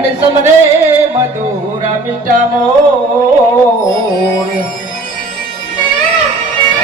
અને સમરે મધુરા મીઠા મોર.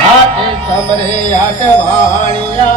આઠ સમરે આટવાણિયા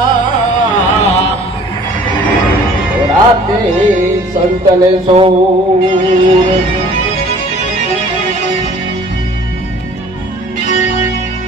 રાતે સંતને સોર.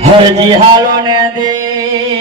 હરજી હાલો ને દેવડે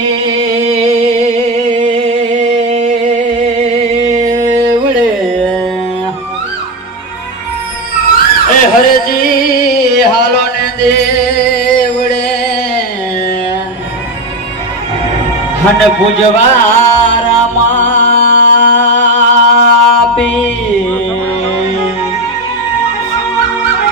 હન પૂજવા રામાપી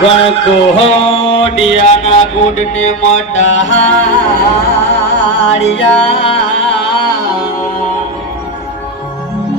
ગણકોડિયાના ગુડને મોઢાડિયા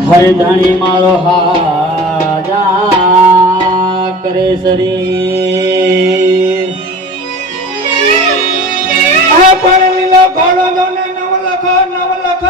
હરધણી મારો હાજા કરે શરીર. પણ લીલો ઘોડો ને નવલખ નવલખ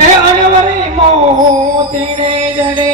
એ અનવરી મોતીને જડે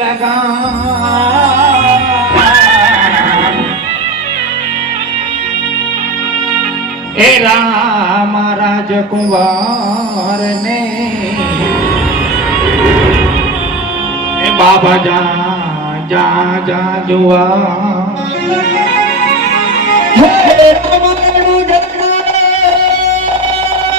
લગા એ રામ રાજકુમાર ને બાબા જા જા જા જુવા.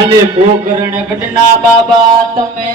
અને પોકરણ ઘટના બાબા તમે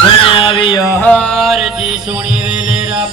ભણાવ્યો હરજી સુણી વેલેરા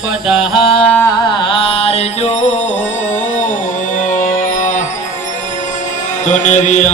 જો. જોને વીર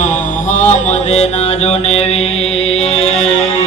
હમ દેના જોને વીર.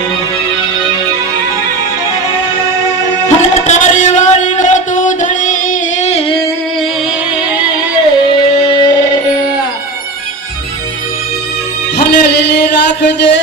રાખજે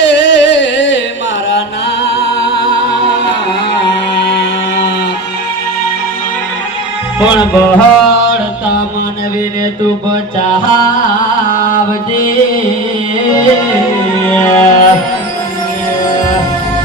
મારા ના પણ બહળતા માનવીને તું બચાવજે.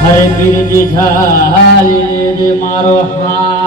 હરે બિરજી ઝાલી લેજે મારો હાથ.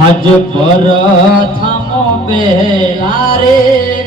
હજ પર થમો પહેલા રે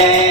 है